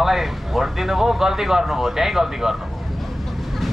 मलाई भोट दिनुभयो गल्ती गर्नुभयो त्यहीँ गल्ती गर्नुभयो।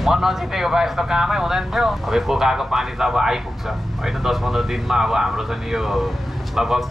म नजितेको भए यस्तो कामै हुँदैन थियो। अब कोकाको पानी त अब आइपुग्छ। होइन दस पन्ध्र दिनमा अब हाम्रो चाहिँ यो लगभग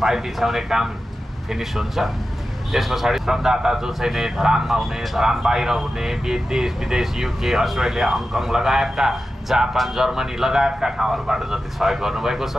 पाइप बिछाउने काम फिनिस हुन्छ। त्यस पछाडि श्रमदाता जो चाहिँ धरानमा हुने धरान बाहिर हुने वि- देश विदेश युके अस्ट्रेलिया हङकङ लगायतका जापान जर्मनी लगायतका ठाउँहरूबाट जति सहयोग गर्नुभएको छ।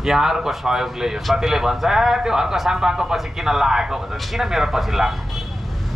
यहाँहरूको सहयोगले यो कतिले भन्छ ए त्यो हर्क साम्पाको पछि किन लागेको भनेर किन मेरो पछि लाग्नु?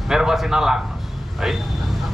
मेरो पछि नलाग्नुहोस् है?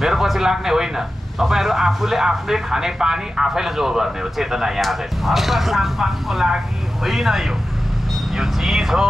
मेरो पछि लाग्ने होइन। तपाईँहरू आफूले आफ्नै खाने पानी आफैले जो गर्ने हो चेतना यहाँ चाहिँ। हर्क साम्पाङको लागि होइन यो। यो चिज हो।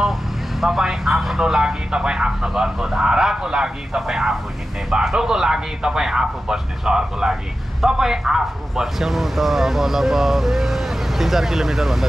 तपाईँ आफ्नो लागि तपाईँ आफ्नो घरको धाराको लागि तपाईँ आफू हिँड्ने बाटोको लागि तपाईँ आफू बस्ने सहरको लागि तपाईँ आफू बस्ने। त अब लगभग तिन चार किलोमिटरभन्दा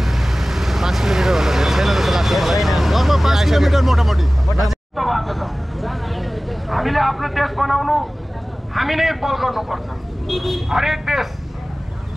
पाँच किलोमिटरभन्दा धेरै छैन जस्तो लाग्छ मलाई। लगभग पाँच किलोमिटर मोटामोटी। हामीले आफ्नो देश बनाउनु हामी नै बल गर्नुपर्छ। हरेक देश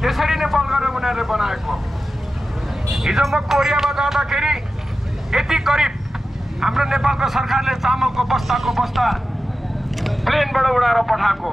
त्यसरी नै बल गरेर उनीहरूले बनाएको। हिजो म कोरियामा जाँदाखेरि यति करिब हाम्रो नेपालको सरकारले चामलको बस्ताको बस्ता प्लेनबाट उडाएर पठाएको।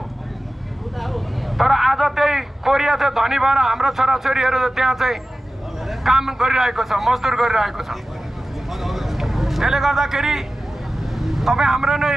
तर आज त्यही कोरिया चाहिँ धनी भएर हाम्रो छोराछोरीहरू त्यहाँ चाहिँ काम गरिरहेको छ मजदुर गरिरहेको छ। त्यसले गर्दाखेरि तपाईँ हाम्रो नै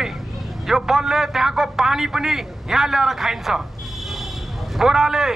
यो बलले त्यहाँको पानी पनि यहाँ ल्याएर खाइन्छ। गोराले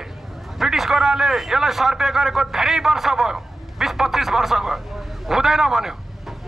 ब्रिटिस गोराले यसलाई सर्वे गरेको धेरै वर्ष भयो बिस पच्चिस वर्ष भयो। हुँदैन भन्यो।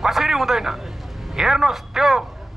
कसरी हुँदैन? हेर्नुहोस् त्यो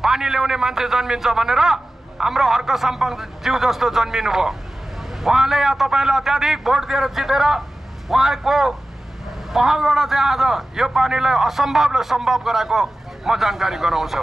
पानी ल्याउने मान्छे जन्मिन्छ भनेर हाम्रो हर्क साम्पाङ जिउ जस्तो जन्मिनु भयो उहाँले यहाँ तपाईँलाई अत्याधिक भोट दिएर जितेर उहाँको पहलबाट चाहिँ आज यो पानीलाई असम्भवलाई सम्भव गराएको म जानकारी गराउँछु।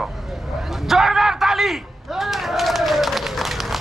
जोरदार ताली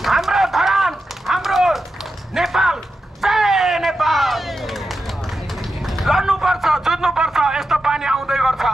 हाम्रो धरान हाम्रो नेपाल नेपाल! लड्नुपर्छ जुझ्नुपर्छ यस्तो पानी आउँदै गर्छ।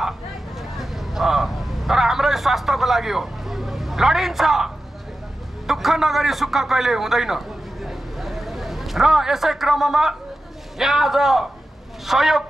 तर हाम्रै स्वास्थ्यको लागि हो। लडिन्छ। दुःख नगरी सुख कहिले हुँदैन। र यसै क्रममा यहाँ आज सहयोग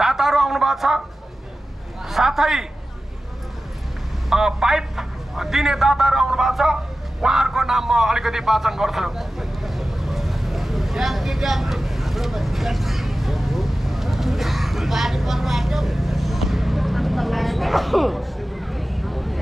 दाताहरू आउनु भएको छ। साथै पाइप दिने दाताहरू आउनु भएको छ। उहाँहरूको नाम म अलिकति वाचन गर्छु।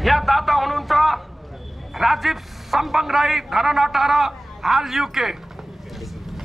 यहाँ दाता हुनुहुन्छ राजीव सम्पङ राई धरन अठार हाल युके।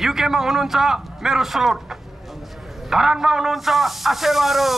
युकेमा हुनुहुन्छ मेरो स्लोट धरानमा हुनुहुन्छ आसेवारो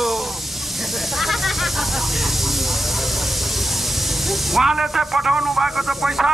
उहाँले चाहिँ पठाउनु भएको छ पैसा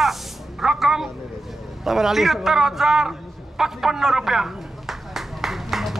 रकम त्रिहत्तर हजार पचपन्न रुपियाँ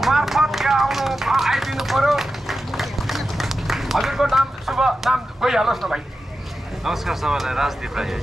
मार्फत यहाँ आउनु आइदिनु पर्यो हजुरको नाम शुभ नाम गइहाल्नुहोस् न भाइ नमस्कार सबैलाई राजदीप राई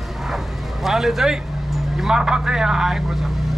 उहाँले चाहिँ मार्फत चाहिँ यहाँ आएको छ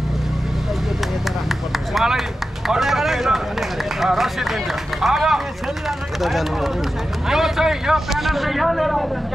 उहाँलाई रसिद दिन्छ अब यता जानु यो चाहिँ यो ब्यानर चाहिँ यहाँ लिएर आउनुहुन्छ।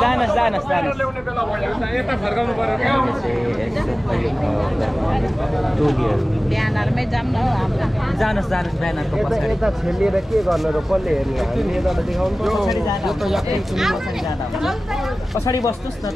जानुहोस् जानुहोस् ब्यानर ल्याउने बेला भयो यता फर्काउनु जाऊँ न जानुहोस् जानुहोस् ब्यानरको यता पछाडि यता छेलिएर के गर्ने र कसले हेर्ने पछाडि बस्नुहोस् न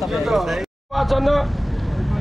वाचन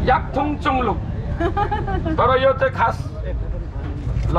याकथुङ चुङलुक तर यो चाहिँ खास ल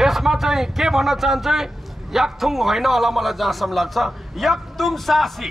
यसमा चाहिँ के भन्न चाहन्छु याकथुङ होइन होला मलाई जहाँसम्म लाग्छ। याकथुङ सासी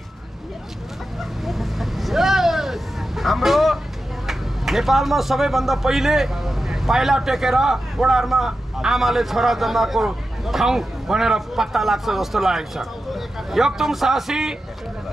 हाम्रो नेपालमा सबैभन्दा पहिले पाइला टेकेर ओडारमा आमाले छोरा जन्माएको ठाउँ भनेर पत्ता लाग्छ जस्तो लागेको छ। यक्तुम सासी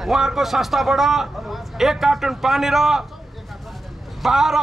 उहाँहरूको संस्थाबाट एक कार्टुन पानी र बाह्र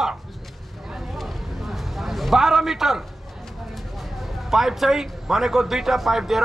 बाह्र मिटर पाइप चाहिँ भनेको दुईवटा पाइप दिएर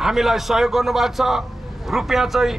हामीलाई सहयोग गर्नुभएको छ। रुपियाँ चाहिँ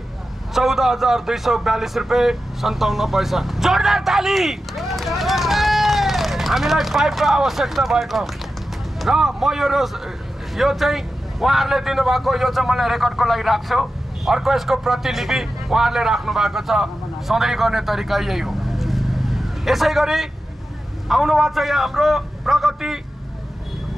चौध हजार दुई सौ बयालिस रुपियाँ सन्ताउन्न पैसा। जोरदार ताली! हामीलाई पाइपको आवश्यकता भएको। र म यो रोज यो चाहिँ उहाँहरूले दिनुभएको यो चाहिँ मलाई रेकर्डको लागि राख्छु। अर्को यसको प्रतिलिपि उहाँहरूले राख्नु भएको छ। सधैँ गर्ने तरिका यही हो। यसै गरी आउनुभएको छ यहाँ हाम्रो प्रगति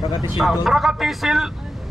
प्रगतिशील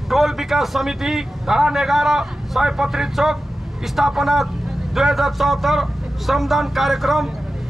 टोल। विकास समिति धरान एघार सयपत्री चोक स्थापना दुई हजार चौहत्तर श्रमदान कार्यक्रम।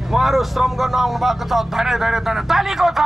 उहाँहरू श्रम गर्न आउनु भएको छ। धेरै धेरै धेरै तालीको छ।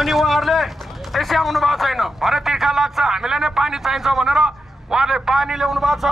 अनि उहाँहरूले त्यसै आउनु भएको छैन। भरे तिर्खा लाग्छ। हामीलाई नै पानी चाहिन्छ भनेर उहाँहरूले पानी ल्याउनु भएको छ।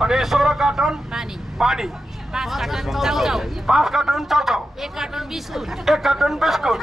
अनि सोह्र कार्टन पानी। पानी। पाँच कार्टन चाउचाउ एक कार्टन बिस्कुट एक कार्टन बिस्कुट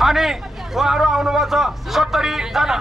अनि उहाँहरू आउनुभएको छ सत्तरीजना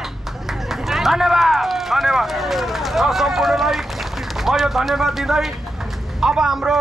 धन्यवाद धन्यवाद र सम्पूर्णलाई म यो धन्यवाद दिँदै अब हाम्रो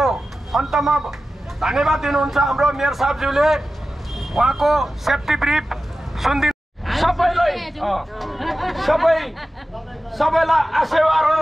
अन्तमा धन्यवाद दिनुहुन्छ हाम्रो मेयर साहबज्यूले उहाँको सेफ्टी ब्रिफ सुनिदिनु सबैलाई सबै सबैलाई आशीर्वाद हो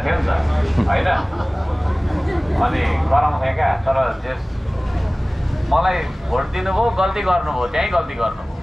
थियो नि त होइन? अनि कराउँथेँ क्या तर त्यस मलाई भोट दिनुभयो गल्ती गर्नुभयो त्यहीँ गल्ती गर्नुभयो।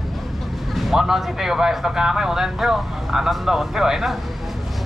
म नजितेको भए यस्तो कामै हुँदैन थियो आनन्द हुन्थ्यो होइन?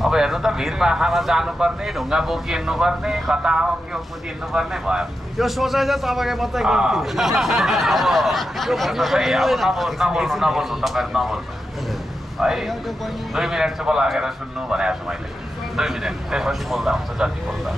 अब हेर्नु त भिर पाखामा जानुपर्ने ढुङ्गा बोकी हिँड्नुपर्ने कता हो के हो कुदी हिँड्नुपर्ने भयो। त्यो सोचाइ चाहिँ तपाईँको मात्रै नबोल्नु नबोल्नु तपाईँहरू नबोल्नु। है दुई मिनट चाहिँ लागेर सुन्नु भनेको छु मैले। दुई मिनट त्यसपछि बोल्दा हुन्छ जति बोल्दा।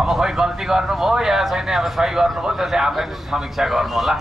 अब खोइ गल्ती गर्नुभयो या छैन अब सही गर्नुभयो त्यो चाहिँ आफै समीक्षा गर्नु होला।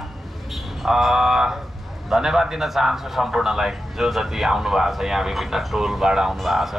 धन्यवाद दिन चाहन्छु सम्पूर्णलाई। जो जति आउनु भएको छ यहाँ विभिन्न टोलबाट आउनु भएको छ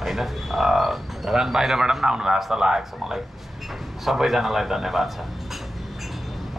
होइन? धरान बाहिरबाट पनि आउनु भएको जस्तो लागेको छ मलाई। सबैजनालाई धन्यवाद छ।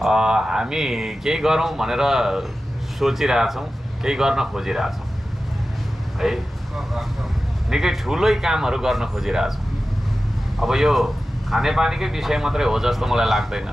हामी केही गरौँ भनेर सोचिरहेछौँ केही गर्न खोजिरहेछौँ। है? निकै ठुलै कामहरू गर्न खोजिरहेछौँ। अब यो खानेपानीकै विषय मात्रै हो जस्तो मलाई लाग्दैन।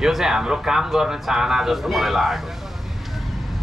यो चाहिँ हाम्रो काम गर्ने चाहना जस्तो मलाई लागेको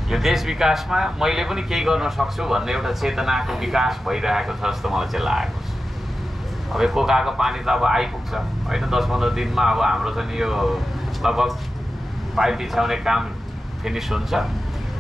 यो देश विकासमा मैले पनि केही गर्न सक्छु भन्ने एउटा चेतनाको विकास भइरहेको छ जस्तो मलाई चाहिँ लागेको छ। अब यो कोकाको पानी त अब आइपुग्छ। होइन दस पन्ध्र दिनमा अब हाम्रो चाहिँ यो लगभग पाइप बिछाउने काम फिनिस हुन्छ।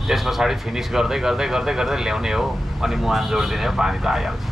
त्यस पछाडि फिनिस गर्दै गर्दै गर्दै गर्दै ल्याउने हो अनि मुहान जोडिदिने हो पानी त आइहाल्छ।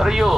तर यो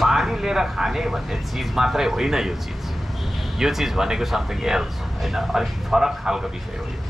पानी लिएर खाने भन्ने चिज मात्रै होइन यो चिज। यो चिज भनेको समथिङ एल्स होइन? अलिक फरक खालको विषय हो यो।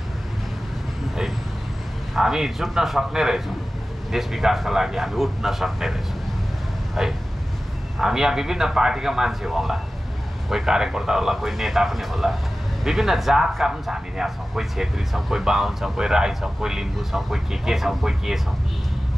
है? हामी जुट्न सक्ने रहेछौँ। देश विकासका लागि हामी उठ्न सक्ने रहेछौँ। है हामी यहाँ विभिन्न पार्टीका मान्छे होला कोही कार्यकर्ता होला कोही नेता पनि होला। विभिन्न जातका पनि हामी यहाँ छौँ। कोही छेत्री छौँ कोही बाहुन छौँ कोही राई छौँ कोही लिम्बू छौँ कोही के के छौँ कोही के छौँ।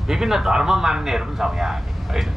विभिन्न धर्म मान्नेहरू पनि छौँ यहाँ हामी होइन?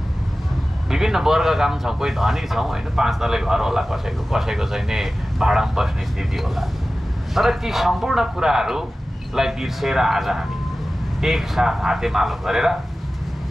विभिन्न वर्गका पनि छौँ। कोही धनी छौँ होइन? पाँच तले घर होला कसैको कसैको चाहिँ नि भाडामा बस्ने स्थिति होला। तर ती सम्पूर्ण कुराहरूलाई बिर्सेर आज हामी एकसाथ हातेमालो गरेर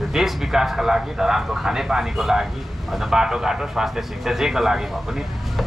यो देश विकासका लागि धरानको खानेपानीको लागि होइन बाटोघाटो स्वास्थ्य शिक्षा जेको लागि भए पनि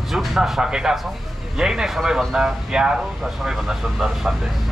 जुट्न सकेका छौँ। यही नै सबैभन्दा प्यारो र सबैभन्दा सुन्दर सन्देश छ।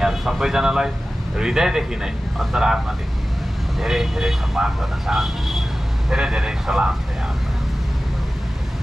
यहाँ सबैजनालाई हृदयदेखि नै अन्तरात्मादेखि धेरै धेरै सम्मान गर्न चाहन्छु। धेरै धेरै सलाम छ यहाँ।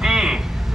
ती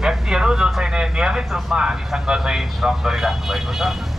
व्यक्तिहरू जो चाहिँ नियमित रूपमा हामीसँग चाहिँ श्रम गरिराख्नु भएको छ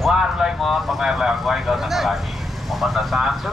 उहाँहरूलाई म तपाईँहरूलाई अगुवाई गर्नको लागि म भन्न चाहन्छु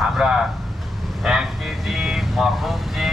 हाम्रा एमपीजी महकुमजी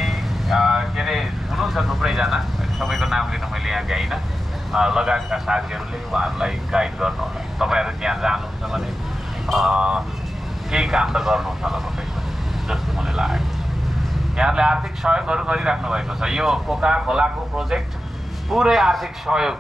के अरे हुनुहुन्छ थुप्रैजना सबैको नाम लिन मैले यहाँ अ, लगायतका साथीहरूले उहाँहरूलाई गाइड गर्नु होला तपाईँहरू त्यहाँ जानुहुन्छ भने केही काम त गर्नुहुन्छ होला तपाईँको जस्तो मलाई लागेको छ यहाँले आर्थिक सहयोगहरू गरिराख्नु भएको छ यो कोका खोलाको प्रोजेक्ट पुरै आर्थिक सहयोग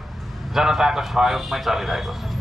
जनताको सहयोगमै चलिरहेको छ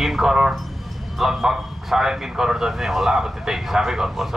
तिन करोड लगभग साढे तिन करोड जति नै होला अब त्यतै हिसाबै गर्नुपर्छ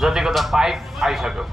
जतिको त पाइप आइसक्यो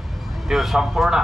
त्यो सम्पूर्ण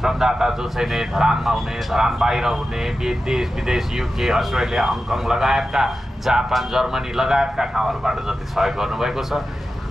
श्रमदाता जो चाहिँ धरानमा हुने धरान बाहिर हुने देश विदेश युके अस्ट्रेलिया हङकङ लगायतका जापान जर्मनी लगायतका ठाउँहरूबाट जति सहयोग गर्नुभएको छ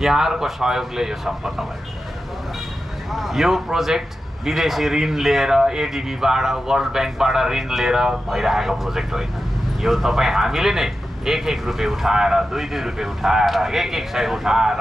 यहाँहरूको सहयोगले यो सम्पन्न छ। यो प्रोजेक्ट विदेशी ऋण लिएर एडिबीबाट वर्ल्ड ब्याङ्कबाट ऋण लिएर भइरहेको प्रोजेक्ट होइन यो तपाईँ हामीले नै एक एक रुपियाँ उठाएर दुई दुई रुपियाँ उठाएर एक एक सय उठाएर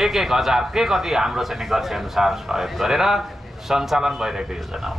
एक एक हजार के कति हाम्रो चाहिँ गच्छे अनुसार सहयोग गरेर सञ्चालन भइरहेको योजना हो।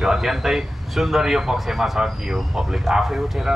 यो अत्यन्तै सुन्दर यो पक्षमा छ कि यो पब्लिक आफै उठेर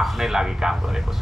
आफ्नै लागि काम गरेको छ।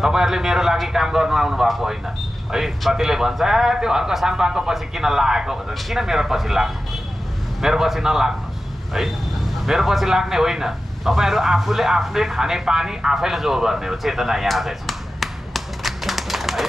तपाईँहरूले मेरो लागि काम गर्नु आउनु भएको होइन। है कतिले भन्छ त्यो हर्क साम्पाको पछि किन लागेको? भनेर किन मेरो पछि लाग्नु? मेरो पछि नलाग्नुहोस्। है मेरो पछि लाग्ने होइन। तपाईँहरू आफूले आफूले खाने पानी आफैले जो गर्ने हो चेतना यहाँ चाहिँ छ। है?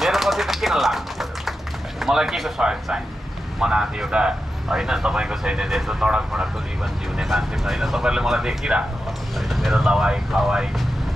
मेरो पछि त किन लाग्नु पर्यो मलाई के को सहयोग चाहिन्छ? म नाति एउटा होइन तपाईँको छैन त्यस्तो तडक भडकको जीवन जिउने मान्छे होइन। तपाईँले मलाई देखिराख्नु होइन। मेरो दवाई खवाई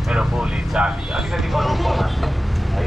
मेरो बोली चाली अलिकति मान्छे है?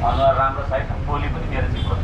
अनुहार राम्रो छैन बोली पनि मेरो जिम्मो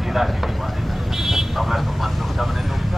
सिधा सिधी भने तपाईँहरूको मन दुख्छ भने दुख्छ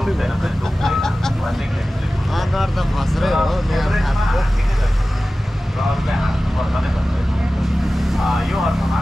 दुख्दैन भने दुख्दैन। भन्ने अनुहार त खस्रै हो मेरो यो अर्थमा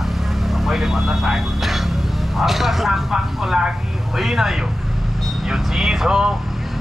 मैले भन्न चाहेको चाहिँ हर्क साम्पाङको लागि होइन यो यो चिज हो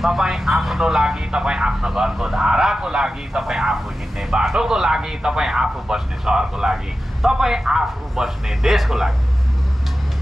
तपाईँ आफ्नो लागि तपाईँ आफ्नो घरको धाराको लागि तपाईँ आफू हिँड्ने बाटोको लागि तपाईँ आफू बस्ने सहरको लागि तपाईँ आफू बस्ने देशको लागि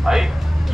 है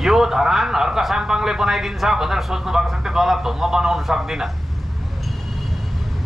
यो धरान हर्क साम्पाङले बनाइदिन्छ भनेर सोच्नु भएको छ त्यो गलत हो म बनाउनु सक्दिनँ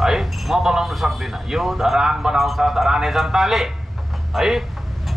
है? म बनाउनु सक्दिनँ। यो धरान बनाउँछ धराने जनताले है?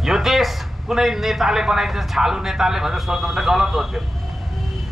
यो देश कुनै नेताले बनाइदिन्छ छालु नेताले भनेर सोच्नु त गलत हो त्यो।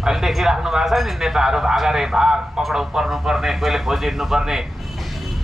अहिले देखिराख्नु भएको छ नि नेताहरू भागारे भाग पक्राउ पर्नुपर्ने कहिले खोजिनु पर्ने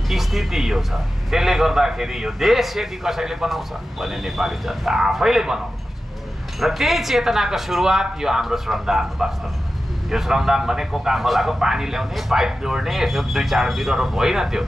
स्थिति यो छ। त्यसले गर्दाखेरि यो देश यदि कसैले बनाउँछ भने नेपाली जनता आफैले बनाउनुपर्छ। र त्यही चेतनाको सुरुवात यो हाम्रो श्रमदान हो यो श्रमदान भनेको काम खोलाको पानी ल्याउने पाइप जोड्ने यसो दुई चार बिरुवा होइन त्यो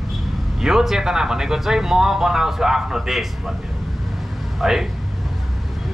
यो चेतना भनेको चाहिँ म बनाउँछु आफ्नो देश भन्ने हो? है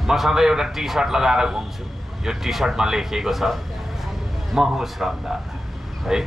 म सधैँ एउटा टी सर्ट लगाएर घुम्छु। यो टी सर्टमा लेखिएको छ म हुँ श्रमदान है?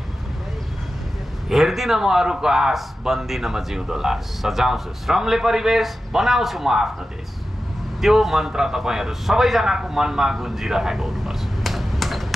हेर्दिनँ म अरूको आश बन्दिनँ म जिउँदो लास। सजाउँछु। श्रमले परिवेश बनाउँछु म आफ्नो देश। त्यो मन्त्र तपाईँहरू सबैजनाको मनमा गुन्जिरहेको हुनुपर्छ।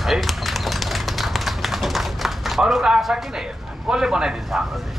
है? अरूको आशा किन हेर्नु? कसले बनाइदिन्छ हाम्रो देश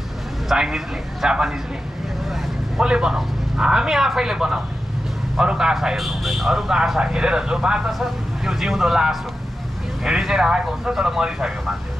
चाइनिजले जापानिजले? कसले बनाउँछ हामी आफैले बनाउने। अरूको आशा हेर्नु हुँदैन। अरूको आशा हेरेर जो बाँच्दछ त्यो जिउँदो लास हो। हिँडी चाहिँ राखेको हुन्छ तर मरिसकेको मान्छे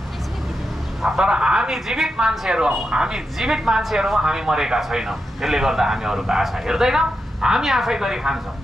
तर हामी जीवित मान्छेहरू हौँ। हामी जीवित मान्छेहरू हौँ हामी मरेका छैनौँ। त्यसले गर्दा हामी अरूको आशा हेर्दैनौँ। हामी आफै गरी खान्छौँ।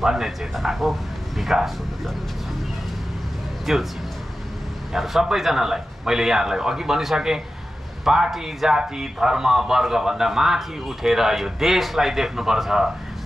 भन्ने चेतनाको विकास हुनु जरुरी छ। त्यो चिज। यहाँहरू सबैजनालाई मैले यहाँहरूलाई अघि भनिसकेँ पार्टी जाति धर्म वर्गभन्दा माथि उठेर यो देशलाई देख्नुपर्छ।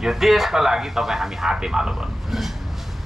यो देशका लागि तपाईँ हामी हातेमालो गर्नुपर्छ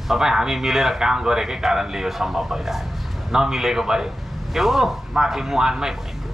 तपाईँ हामी मिलेर काम गरेकै कारणले यो सम्भव भइरहेको छ। नमिलेको भए त्यो माथि मुहानमै भइन्थ्यो।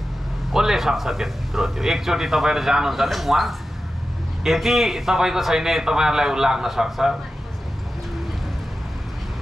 कसले सक्छ त्यत्रो त्यो? एकचोटि तपाईँहरू जानुहुन्छ भने मुहान। यति तपाईँको छैन तपाईँहरूलाई उ लाग्न सक्छ।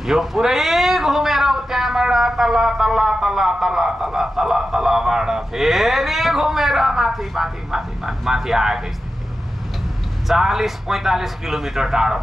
यो पुरै घुमेर त्यहाँबाट तल तल तल तल तल तल तलबाट फेरि घुमेर माथि माथि माथि माथि आएको स्थिति चालिस पैँतालिस किलोमिटर टाढो।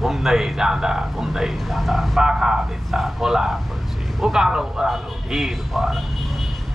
घुम्दै जाँदा घुम्दै जाँदा पाखा भित्ता खोला खोल्सी उकालो ओह्रालो भिर पर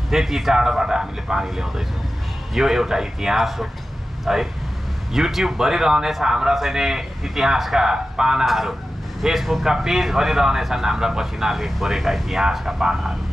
त्यति टाढोबाट हामीले पानी ल्याउँदैछौँ। यो एउटा इतिहास हो है। युट्युबभरि रहनेछ हाम्रा चाहिँ इतिहासका पानाहरू। फेसबुकका पेजभरि रहनेछन् हाम्रा पसिनाले कोरेका इतिहासका पानाहरू।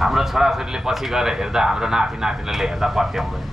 हाम्रो छोराछोरीले पछि गएर हेर्दा हाम्रो नाति नातिनीले हेर्दा पत्याउँदैन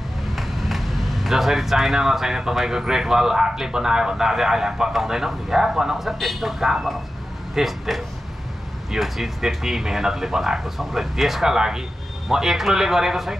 जसरी चाइनामा चाहिँ तपाईँको ग्रेट वाल हाटले बनायो भन्दा अझै अहिले हामी पत्ताउँदैनौँ या बनाउँछ त्यस्तो कहाँ बनाउँछ? त्यस्तै हो। यो चिज त्यति मेहनतले बनाएको छौँ र देशका लागि म एक्लोले गरेको छैन।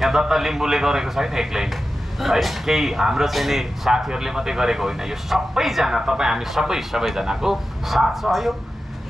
यहाँ दत्त लिम्बूले गरेको छैन एक्लैले। है। केही हाम्रो चाहिँ नि साथीहरूले मात्रै गरेको होइन। यो सबैजना तपाईँ हामी सबै सबैजनाको साथ सहयोग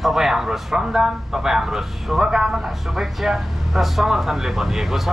तपाईँ हाम्रो श्रमदान तपाईँ हाम्रो शुभकामना शुभेच्छा र समर्थनले भनिएको छ।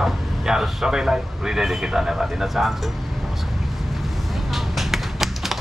यहाँहरू सबैलाई हृदयदेखि धन्यवाद दिन चाहन्छु। नमस्कार।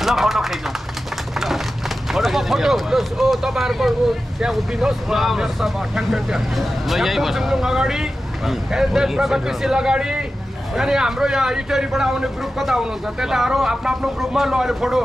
ल फोटो खिचौँ फोटो ओ तपाईँहरूको त्यहाँ उभिनुहोस्। अगाडि देश प्रगतिशील अगाडि अनि हाम्रो यहाँ इटरीबाट आउने ग्रुप कता हुनुहुन्छ? आफ्नो आफ्नो ग्रुपमा ल फोटो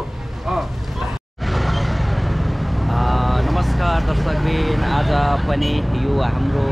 नमस्कार दर्शकबिन आज पनि यो हाम्रो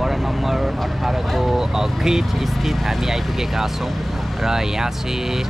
वडा नम्बर अठारको अ, ग्रिट स्थित हामी आइपुगेका छौँ र यहाँ चाहिँ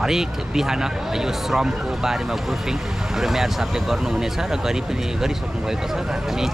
हरेक बिहान यो श्रमको बारेमा ब्रिफिङ हाम्रो मेयर साहबले गर्नुहुनेछ र गरि पनि गरिसक्नु भएको छ हामी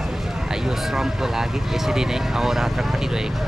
यो श्रमको लागि यसरी नै अहोरात्र खटिरहेको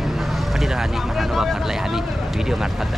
खटिरहने महानुभावहरूलाई हामी भिडियो मार्फत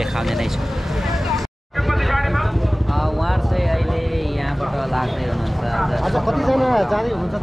देखाउने नै छौँ अ, उहाँहरू चाहिँ अहिले यहाँबाट लाग्दै हुनुहुन्छ आज कतिजना जाँदै हुनुहुन्छ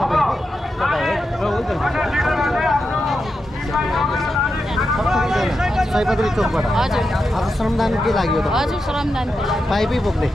सयपत्री चोकबाट हजुर आज श्रमदान के लाग्यो त हजुर श्रमदानको लागि पाइपै बोक्ने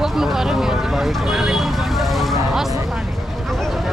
बोक्नु पऱ्यो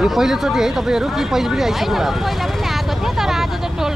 यो पहिलोचोटि है तपाईँहरू कि पहिले पनि आइसक्नु भएको पहिला पनि आएको थियो तर आज त टोल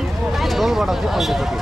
टोलबाट चाहिँ पहिलोचोटि।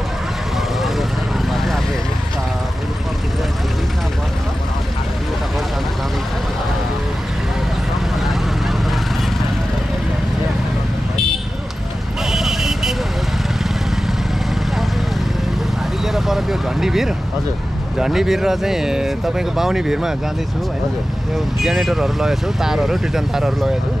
लिएर पर त्यो झन्डी भिर। हजुर। झन्डी भिर र चाहिँ तपाईँको बाहुनी भिरमा जाँदैछु होइन यो जेनेरेटरहरू लगाएको छु तारहरू टिटन तारहरू लगाएको छु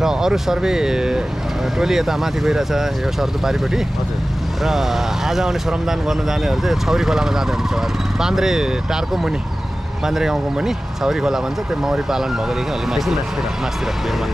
र अरू सर्वे टोली यता माथि गइरहेछ यो सरदुबारीपट्टि हजुर। र आज आउने श्रमदान गर्नु जानेहरू चाहिँ छौरी खोलामा जाँदै हुन्छ बान्द्रे टारको मुनि बान्द्रे गाउँको मुनि छौरी खोला भन्छ त्यो मौरी पालन भएकोदेखि अलि मास्तिर मास्तिर भिरमा।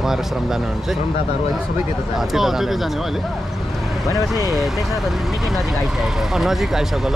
उहाँहरू श्रमदान हुनुहुन्छ। श्रमदाताहरू अहिले सबै त्यता जाने। हो अहिले। भनेपछि त्यसमा त निकै नजिक आइसकेको। अँ, नजिक आइसक्यो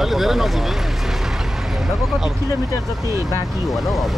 लगभग कति किलोमिटर जति बाँकी होला हौ अब?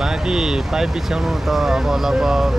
बाँकी पाइप बिछ्याउनु त अब लगभग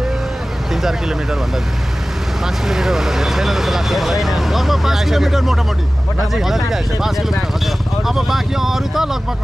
तिन चार किलोमिटरभन्दा पाँच किलोमिटरभन्दा धेरै छैन जस्तो लाग्छ। लगभग पाँच। किलोमिटर मोटामोटी पाँच किलोमिटर अब बाँकी अरू त लगभग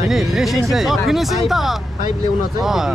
फिनिसिङ फिनिसिङ त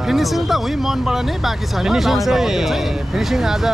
फिनिसिङ त उहीँ मनबाट नै बाँकी छैन फिनिसिङ चाहिँ फिनिसिङ आज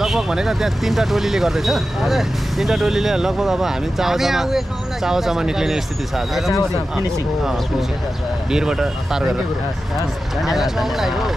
लगभग भनेको त्यहाँ तिनवटा टोलीले गर्दैछ तिनवटा टोलीले लगभग अब हामी चावचामा चावचामा निक्लिने स्थिति छ आज बिरबाट पार गरेर हस्, धन्यवाद धन्यवाद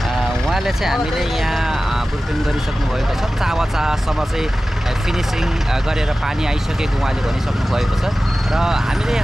आ, उहाँले चाहिँ हामीले यहाँ बुकिङ गरिसक्नु भएको छ। चावाचासम्म चाहिँ आ, फिनिसिङ गरेर पानी आइसकेको उहाँले भनिसक्नु भएको छ। र हामीले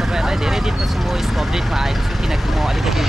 तपाईँहरूलाई धेरै दिनपछि म यसको अपडेटमा आएको छु किनकि म अलिकति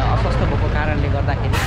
अस्वस्थ भएको कारणले गर्दाखेरि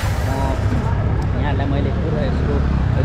यहाँहरूलाई मैले पुरा यसको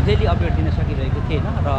डेली अपडेट दिन सकिरहेको थिएन। र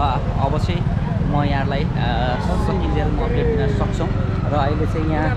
अब चाहिँ म यहाँहरूलाई आ, सकिन्जेल म अपडेट दिन सक्छौँ। र अहिले चाहिँ यहाँ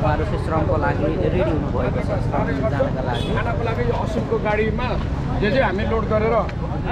उहाँहरू चाहिँ श्रमको लागि रेडी हुनुभएको छ श्रम जानका लागि। खानाको लागि यो असिमको गाडीमा जे चाहिँ हामी लोड गरेर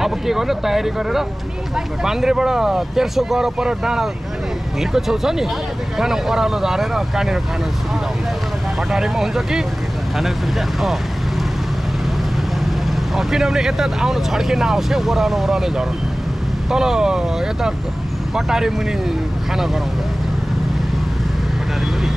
अब के गर्नु तयारी गरेर बान्द्रेबाट तेर्सो गएर पर डाँडा भिरको छेउ छ नि त्यहाँ ओह्रालो झारेर कहाँनिर खान सुविधा हुन्छ? कटारीमा हुन्छ कि? खानाको सुविधा? अँ। अँ, किनभने यता आउनु छड्के नआओस् क्या ओह्रालो ओह्रालो झरौँ तल यता कटारी मुनि खाना गराउँछ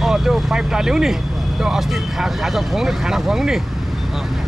अँ त्यो पाइप टाल्यौँ नि। त्यो अस्ति खा खाजा खुवाउने खाना खुवाउने।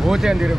हो त्यहाँनिर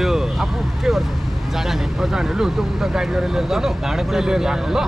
त्यो- आफू के गर्छ? जाने। जाने। लु त्यो उता गाइड गरेर लिएर जानु। भाँडाकुँडा लिएर जानु ल।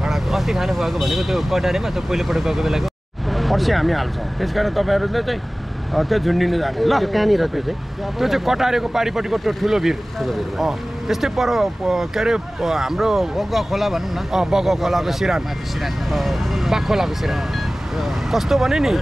भाँडाको अस्ति खाना खुवाएको भनेको त्यो कटारीमा त्यो पहिलोपल्ट गएको बेलाको। पर्सि हामी हाल्छौँ। त्यस कारण तपाईँहरूले चाहिँ त्यो झुन्डिनु जाने। ल। त्यो कहाँनिर त्यो चाहिँ? त्यो चाहिँ कटारेको पारिपट्टिको त्यो ठुलो भिर। अँ त्यस्तै पर के अरे हाम्रो बग्गा खोला भनौँ न। अँ बग खोलाको सिरान। बाघ खोलाको सिरान। कस्तो भने नि?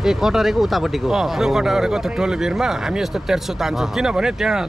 ए कटरेको उतापट्टिको। त्यो कटारेको त्यो ठुलो भिरमा हामी यस्तो तेर्सो तान्छौँ। किनभने त्यहाँ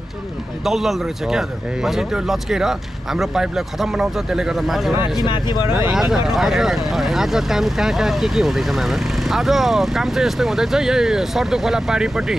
दलदल रहेछ क्या। पछि त्यो लच्केर हाम्रो पाइपलाई खतम बनाउँछ त्यसले गर्दा माथि आज आज आज काम कहाँ कहाँ के के हुँदैछ मामा? आज काम चाहिँ यस्तै हुँदैछ। यही सर्दो खोला पारिपट्टि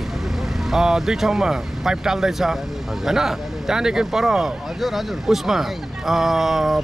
दुई ठाउँमा पाइप टाल्दैछ। होइन? त्यहाँदेखि पर हजुर हजुर। उसमा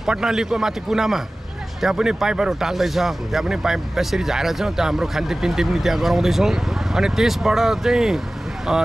पटनालीको माथि कुनामा त्यहाँ पनि पाइपहरू टाल्दैछ। त्यहाँ पनि पाइप त्यसरी झारेर छौँ त्यहाँ हाम्रो खान्ती पिन्ती पनि त्यहाँ गराउँदैछौँ। अनि त्यसबाट चाहिँ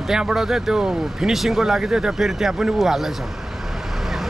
त्यहाँबाट चाहिँ त्यो फिनिसिङको लागि चाहिँ त्यहाँ फेरि त्यहाँ पनि ऊ हाल्दैछौँ।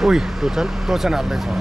उही टुचन? टोचन हाल्दैछौँ।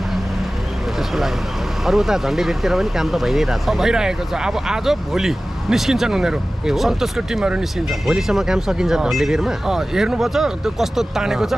त्यसको लागि। अरू उता झन्डी पनि काम त भइ नै रहेछ अब भइरहेको छ। अब आज भोलि निस्किन्छन् उनीहरू? सन्तोषको टिमहरू निस्किन्छन्। भोलिसम्म काम सकिन्छ अँ। झन्डी भिरमा अँ हेर्नुभएको छ त्यो कस्तो तानेको छ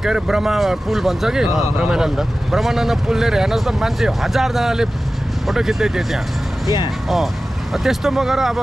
के अरे ब्रह्मा पुल भन्छ कि? ब्रह्मानन्द। ब्रह्मानन्द पुल लिएर हेर्नुहोस् त मान्छे हजारजनाले फोटो खिच्दै थियो त्यहाँ। त्यहाँ? अँ त्यस्तोमा गएर अब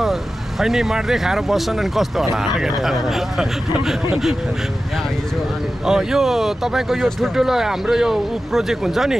खैनी मार्दै खाएर बस्छन् अनि कस्तो होला? अँ यो तपाईँको यो ठुल्ठुलो हाम्रो यो ऊ प्रोजेक्ट हुन्छ नि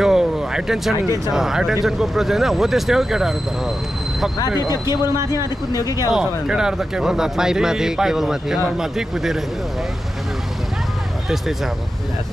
यो हाई टेन्सन हाई टेन्सनको प्रोजेक्ट होइन हो त्यस्तै हो केटाहरू त। माथि त्यो केबल माथि माथि कुद्ने हो कि हो सबैभन्दा? केटाहरू त केबल माथि पाइप माथि, पाइप- केबल माथि। केबल माथि कुदेर त्यस्तै छ अब।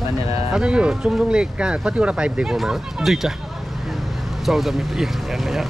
धन्यवाद आज यो चुम्दुङले कहाँ कतिवटा पाइप दिएको मामा दुईवटा। चौध मिटर। ए हेर्नु यहाँ।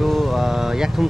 यो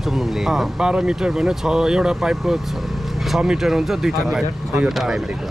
चुम्दुङले अँ, बाह्र मिटर भने छ एउटा पाइपको छ- छ मिटर हुन्छ दुईवटा पाइप। दुईवटा पाइप दिएको।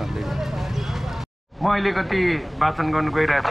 म अहिले कति वाचन गर्नु गइरहेछ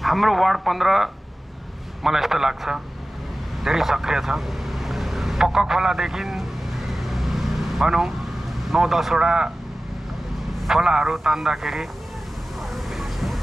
हाम्रो वार्ड पन्ध्र मलाई यस्तो लाग्छ। धेरै सक्रिय छ। पक्का खोलादेखि भनौँ नौ दसवटा खोलाहरू तान्दाखेरि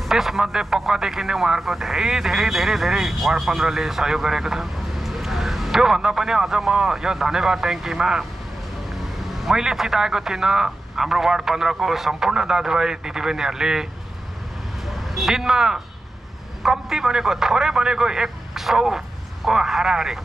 त्यसमध्ये पक्कादेखि नै उहाँहरूको धेरै धेरै धेरै धेरै वार्ड पन्ध्रले सहयोग गरेको छ। त्योभन्दा पनि अझ म यो धन्यवाद ट्याङ्कीमा मैले चिताएको थिइनँ। हाम्रो वार्ड पन्ध्रको सम्पूर्ण दाजुभाइ दिदीबहिनीहरूले दिनमा कम्ती भनेको थोरै भनेको एक सौको हाराहारी।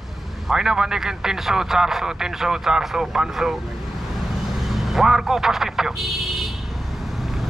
होइन भनेदेखि तिन सौ चार सौ तिन सौ चार सौ पाँच सौ। उहाँहरूको उपस्थित थियो।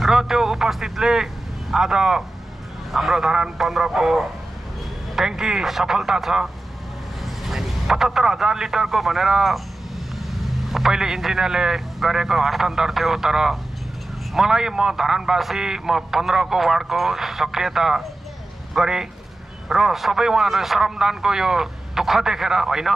र त्यो उपस्थितले आज हाम्रो धरान पन्ध्रको ट्याङ्की सफलता छ। पचहत्तर हजार लिटरको भनेर पहिले इन्जिनियरले गरेको हस्तान्तर थियो तर मलाई म धरानवासी म पन्ध्रको वार्डको सक्रियता गरेँ र सबै उहाँहरू श्रमदानको यो दुःख देखेर होइन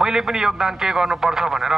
मैले पनि योगदान के गर्नुपर्छ भनेर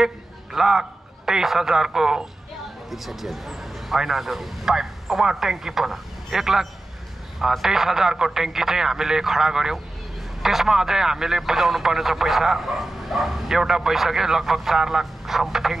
एक लाख तेइस हजारको होइन हजुर पाइप उहाँ ट्याङ्की पो एक लाख तेइस हजारको ट्याङ्की चाहिँ हामीले खडा गऱ्यौँ। त्यसमा अझै हामीले बुझाउनु पर्ने छ पैसा। एउटा भइसक्यो लगभग चार लाख समथिङ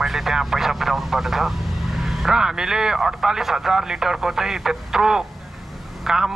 मैले त्यहाँ पैसा बुझाउनु पर्ने छ। र हामीले अडतालिस हजार लिटरको चाहिँ त्यत्रो काम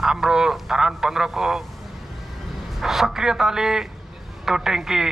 हाम्रो धरान पन्ध्रको सक्रियताले त्यो ट्याङ्की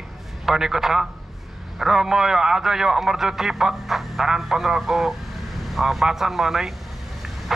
बनेको छ। र म आज यो अमरज्योति पथ धरान पन्ध्रको वाचनमा नै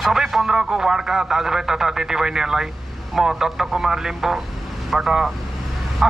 सबै पन्ध्रको वार्डका दाजुभाइ तथा दिदीबहिनीहरूलाई म दत्त कुमार लिम्बूबाट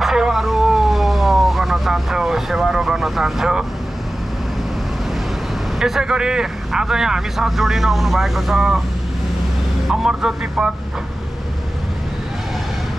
सेवाहरू गर्न चाहन्छु सेवाहरू गर्न चाहन्छु। यसै गरी आज यहाँ हामीसँग जोडिन आउनु भएको छ अमरज्योति पथ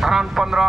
धरान पन्ध्र।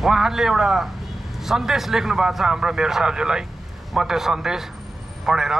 उहाँहरूले एउटा सन्देश लेख्नु भएको छ हाम्रो मेयर साहबज्यूलाई म त्यो सन्देश पढेर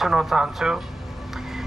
सुनाउन चाहन्छु।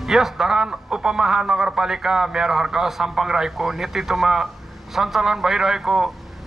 यस धरान उपमहानगरपालिका मेयर हर्क साम्पाङ राईको नेतृत्वमा सञ्चालन भइरहेको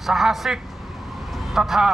साहसिक तथा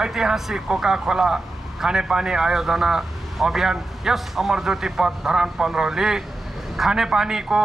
ऐतिहासिक कोका खोला खानेपानी आयोजना अभियान यस अमरज्योति पथ धरान पन्ध्रले खानेपानीको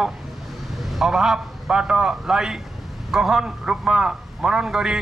अभावबाटलाई गहन रूपमा मनन गरी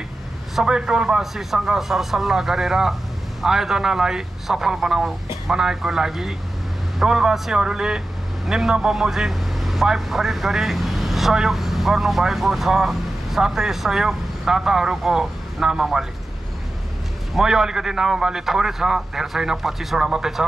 सबै टोलवासीसँग सरसल्लाह गरेर आयोजनालाई सफल बनाउ बनाएको लागि टोलवासीहरूले निम्न बमोजिम पाइप खरिद गरी सहयोग गर्नुभएको छ। साथै सहयोगदाताहरूको नामावली म यो अलिकति नामावली थोरै छ धेरै छैन पच्चिसवटा मात्रै छ।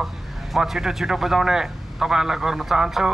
म छिटो छिटो बुझाउने तपाईँहरूलाई गर्न चाहन्छु।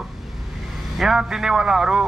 यहाँ दिनेवालाहरू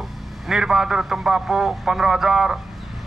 निरबहादुर तुम्बापो पन्ध्र हजार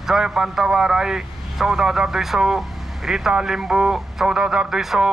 जय बान्तवा राई चौध हजार दुई सौ रिता लिम्बू चौध हजार दुई सौ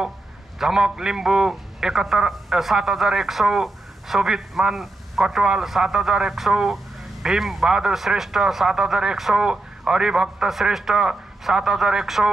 झमक लिम्बू एकहत्तर सात हजार एक सौ शोभित मान कटवाल सात हजार एक सौ भीम बहादुर श्रेष्ठ सात हजार एक सौ हरिभक्त श्रेष्ठ सात हजार एक सौ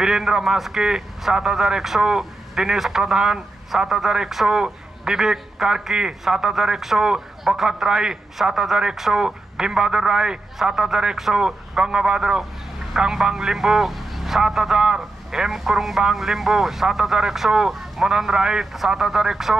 वीरेन्द्र मास्के सात हजार एक सौ दिनेश प्रधान सात हजार एक सौ विवेक कार्की सात हजार एक सौ बखत राई सात हजार एक सौ भीमबहादुर राई सात हजार एक सौ गङ्गाबहादुर काङबाङ लिम्बू सात हजार हेम कुरुङबाङ लिम्बू सात हजार एक सौ मदन राई सात हजार एक सौ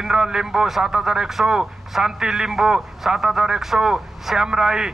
इन्द्र लिम्बू सात हजार एक सौ शान्ति लिम्बू सात हजार एक सौ श्याम राई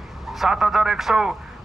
सात हजार एक सौ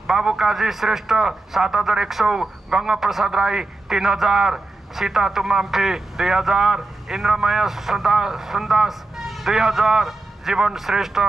बाबु काजी श्रेष्ठ सात हजार एक सौ गङ्गा प्रसाद राई तिन हजार सीता तुम्माम्फे दुई हजार इन्द्रमय सुन्दा सुन्दास दुई हजार जीवन श्रेष्ठ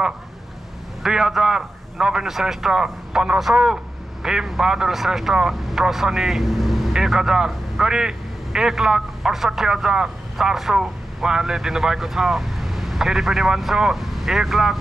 दुई हजार नवीन श्रेष्ठ पन्ध्र सौ भीम बहादुर श्रेष्ठ प्रसनी एक हजार गरी एक लाख अडसट्ठी हजार चार सौ उहाँहरूले दिनुभएको छ। फेरि पनि भन्छु एक लाख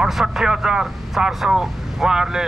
अडसट्ठी हजार चार सौ उहाँहरूले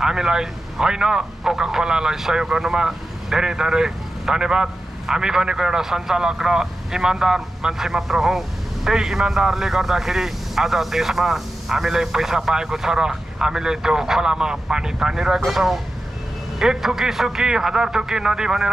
हामीलाई होइन कोका खोलालाई सहयोग गर्नुमा धेरै धेरै धन्यवाद। हामी भनेको एउटा सञ्चालक र इमान्दार मान्छे मात्र हौँ। त्यही इमान्दारले गर्दाखेरि आज देशमा हामीले पैसा पाएको छ र हामीले त्यो खोलामा पानी तानिरहेको छौँ। एक थुकी सुकी हजार थुकी नदी भनेर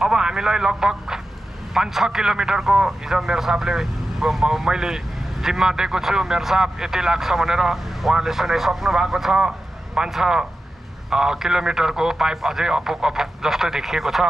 अब हामीलाई लगभग पाँच छ किलोमिटरको हिजो मेरो साहबले मैले जिम्मा दिएको छु। मेरो साहब यति लाग्छ भनेर उहाँले सुनाइसक्नु भएको छ। पाँच छ किलोमिटरको पाइप अझै अपुक अपुक जस्तो देखिएको छ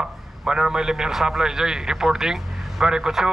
भनेर मैले मेरो साहबलाई हिजै रिपोर्टिङ गरेको छु।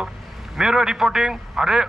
मेरो रिपोर्टिङ हरेक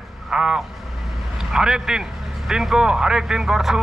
हरेक दिन दिनको हरेक दिन गर्छु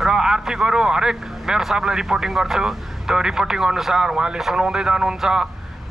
र आर्थिकहरू हरेक मेयर साहबलाई रिपोर्टिङ गर्छु। त्यो रिपोर्टिङ अनुसार उहाँले सुनाउँदै जानुहुन्छ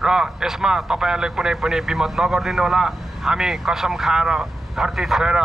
र यसमा तपाईँहरूले कुनै पनि विमत नगरिदिनु होला। हामी कसम खाएर धरती छोएर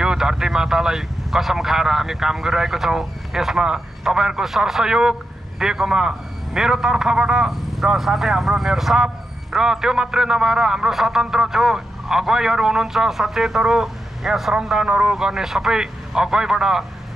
यो धरती मातालाई कसम खाएर हामी काम गरिरहेको छौँ। यसमा तपाईँहरूको सरसहयोग दिएकोमा मेरो तर्फबाट र साथै हाम्रो मेयर साहब र त्यो मात्रै नभएर हाम्रो स्वतन्त्र जो अगुवाईहरू हुनुहुन्छ सचेतहरू यहाँ श्रमदानहरू गर्ने सबै अगुवाईबाट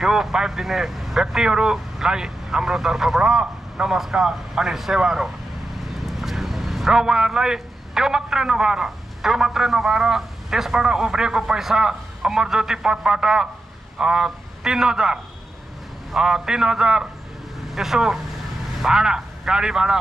त्यो पाइप दिने व्यक्तिहरूलाई हाम्रो तर्फबाट नमस्कार अनि सेवारो र। उहाँहरूलाई त्यो मात्रै नभएर त्यो मात्रै नभएर त्यसबाट उब्रिएको पैसा अमरज्योति पदबाट तिन हजार तिन हजार यसो भाडा गाडी भाडा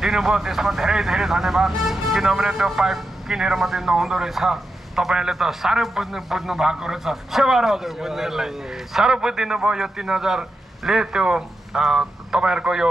दिनुभयो। त्यसमा धेरै धेरै धन्यवाद। किनभने त्यो पाइप किनेर मात्रै नहुँदो रहेछ। तपाईँहरूले त साह्रै बुझ्नु बुझ्नु भएको रहेछ। सेवा र हजुर बुझ्नेहरूलाई। साह्रो बुझिदिनु भयो यो तिन हजारले। त्यो तपाईँहरूको यो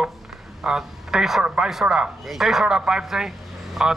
तेइसवटा बाइसवटा तेइसवटा पाइप चाहिँ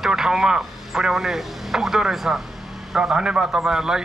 त्यो ठाउँमा पुर्याउने पुग्दो रहेछ। र धन्यवाद तपाईँहरूलाई।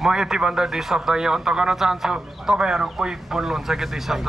म यति भन्दा दुई शब्द यहाँ अन्त गर्न चाहन्छु। तपाईँहरू कोही बोल्नुहुन्छ कि दुई शब्द?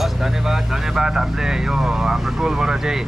हस् धन्यवाद धन्यवाद। हामीले यो हाम्रो टोलबाट चाहिँ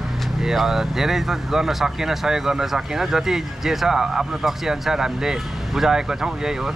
धेरै त गर्न सकिएन सहयोग गर्न सकिएन। जति जे छ आफ्नो दक्षी अनुसार हामीले बुझाएको छौँ यही हो।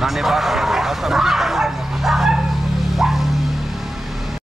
धन्यवाद।